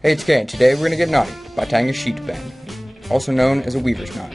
Hey, it's Kae, and today we're going to get naughty by tying a sheet bend, also known as a weaver's knot.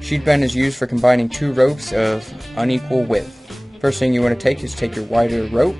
Sheet bend is used for combining two ropes of unequal width. First thing you want to take is take your wider rope,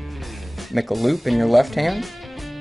make a loop in your left hand,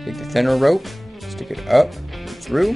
take the thinner rope, stick it up through.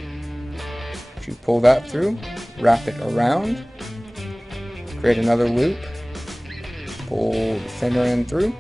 As you pull that through, wrap it around, create another loop, pull the thinner end through,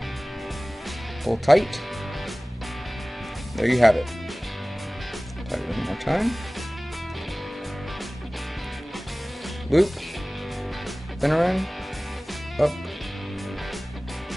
pull tight. There you have it. One more time. Loop, thinner around, up,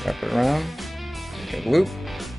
wrap it around, make a loop,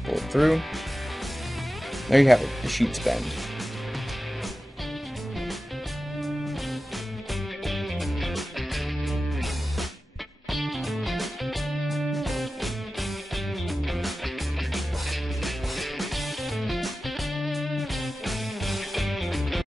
pull it through. There you have it, the sheets bend.